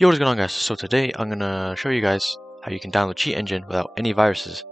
Yo, what's going on guys? So today I'm gonna show you guys how you can download Cheat Engine without any viruses.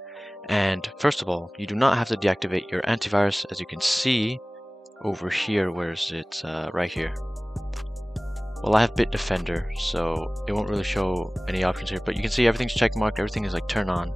And first of all, you do not have to deactivate your antivirus as you can see over here, where is it? Uh, right here. Well, I have Bitdefender, so it won't really show any options here, but you can see everything's checkmarked, everything is like turn on,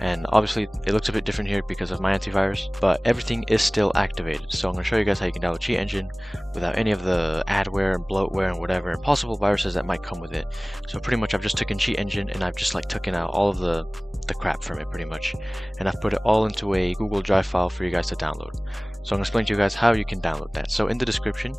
and obviously it looks a bit different here because of my antivirus, but everything is still activated. So I'm going to show you guys how you can download Cheat Engine without any of the adware and bloatware and whatever, and possible viruses that might come with it. So pretty much I've just taken Cheat Engine and I've just like taken out all of the, the crap from it pretty much, and I've put it all into a Google Drive file for you guys to download. So I'm going to explain to you guys how you can download that. So in the description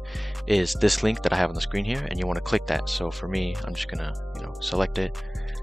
is this link that I have on the screen here, and you want to click that. So for me, I'm just going to, you know, select it,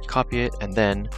copy it, and then,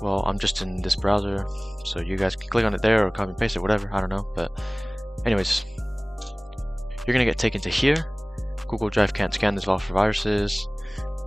well, I'm just in this browser, so you guys can click on it there or copy and paste it, whatever, I don't know. But anyways, you're going to get taken to here. Google Drive can't scan this file for viruses.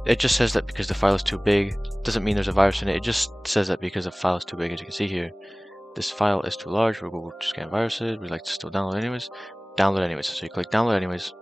It just says that because the file is too big. Doesn't mean there's a virus in it. It just says that because the file is too big, as you can see here. This file is too large for Google to scan viruses. We'd like to still download anyways. Download anyways. So you click download anyways.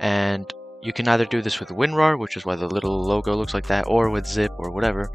And you can either do this with WinRAR, which is why the little logo looks like that, or with zip or whatever.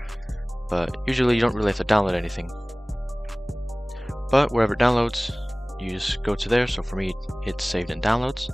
But usually you don't really have to download anything. But wherever it downloads, you just go to there. So for me, it's saved in downloads.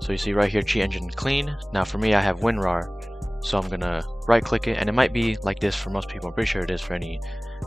So you see right here, Cheat Engine Clean. Now for me, I have WinRAR. So I'm gonna right click it, and it might be like this for most people. I'm pretty sure it is for any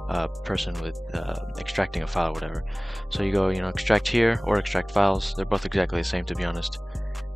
uh, person with uh, extracting a file or whatever. So you go, you know, extract here or extract files. They're both exactly the same to be honest.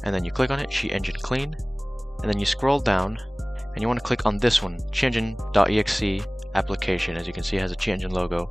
And then you click on it, Cheat Engine Clean, and then you scroll down and you want to click on this one, cheatengine.exe application. As you can see, it has a Cheat Engine logo,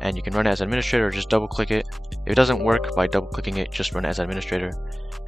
and you can run it as administrator or just double click it. If it doesn't work by double clicking it, just run it as administrator,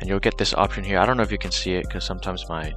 and you'll get this option here. I don't know if you can see it because sometimes my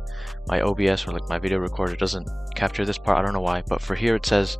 my OBS or like my video recorder doesn't capture this part. I don't know why, but for here it says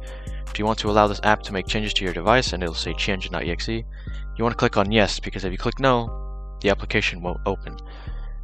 do you want to allow this app to make changes to your device? And it'll say cheatengine.exe. You want to click on yes because if you click no, the application won't open.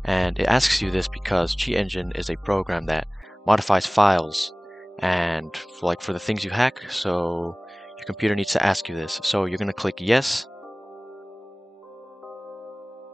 And it asks you this because Cheat Engine is a program that modifies files and for, like for the things you hack, so your computer needs to ask you this. So you're going to click yes.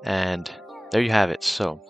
And there you have it. So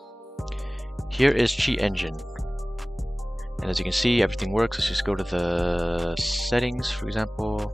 here is Cheat Engine. And as you can see, everything works. Let's just go to the settings, for example.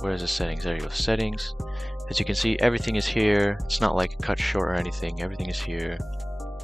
Where is the settings? There you go, settings. As you can see, everything is here. It's not like cut short or anything. Everything is here.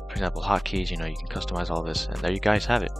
For example, hotkeys, you know, you can customize all this. And there you guys have it.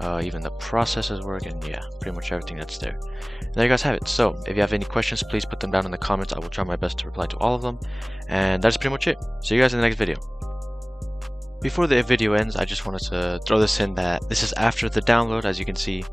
Uh, even the processes work, and yeah, pretty much everything that's there. And there you guys have it. So, if you have any questions, please put them down in the comments. I will try my best to reply to all of them. And that's pretty much it. See you guys in the next video. Before the video ends, I just wanted to throw this in that this is after the download, as you can see.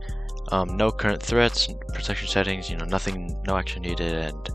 Um, no current threats, protection settings, you know, nothing, no action needed, and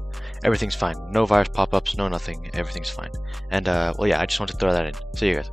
everything's fine. No virus pop-ups, no nothing, everything's fine. And, uh, well, yeah, I just wanted to throw that in. See you guys.